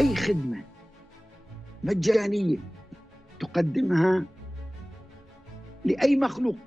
أي خدمة مجانية تقدمها لأي مخلوق.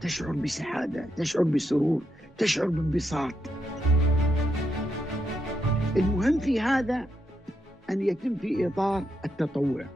تشعر بسعادة تشعر بسرور تشعر بانبساط. المهم في هذا أن يتم في إطار التطوع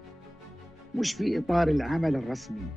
مش في إطار العمل الرسمي.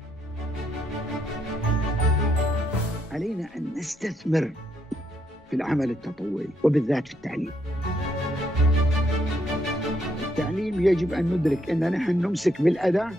علينا أن نستثمر في العمل التطوعي وبالذات في التعليم. التعليم يجب أن ندرك ان نحن نمسك بالاداه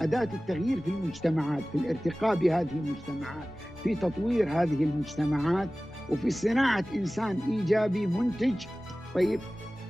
أداة التغيير في المجتمعات في الارتقاء بهذه المجتمعات في تطوير هذه المجتمعات وفي صناعة إنسان إيجابي منتج طيب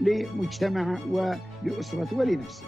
لمجتمعه ولأسرته ولنفسه.